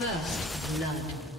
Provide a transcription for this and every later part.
First blood.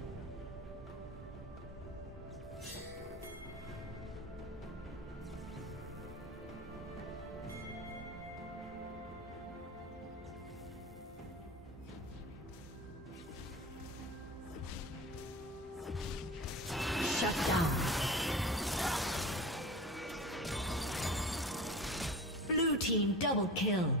Team double kill.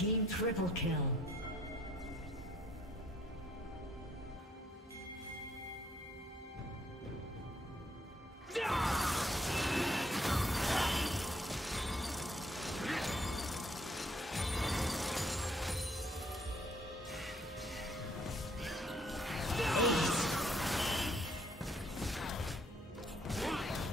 Team triple kill.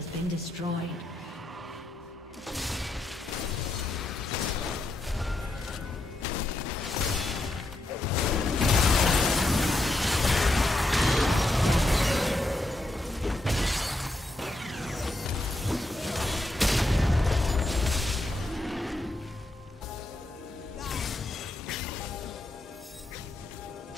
Has been destroyed.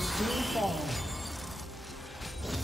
Soon fall.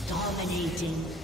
Dominating.